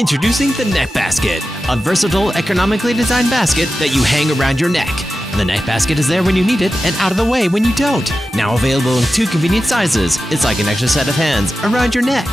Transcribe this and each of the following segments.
Introducing the Neck Basket, a versatile, economically designed basket that you hang around your neck. The neck basket is there when you need it and out of the way when you don't. Now available in two convenient sizes. It's like an extra set of hands around your neck.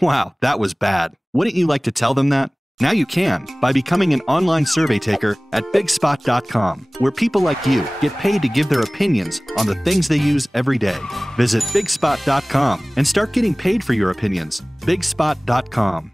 Wow, that was bad. Wouldn't you like to tell them that? Now you can by becoming an online survey taker at bigspot.com, where people like you get paid to give their opinions on the things they use every day. Visit bigspot.com and start getting paid for your opinions. bigspot.com.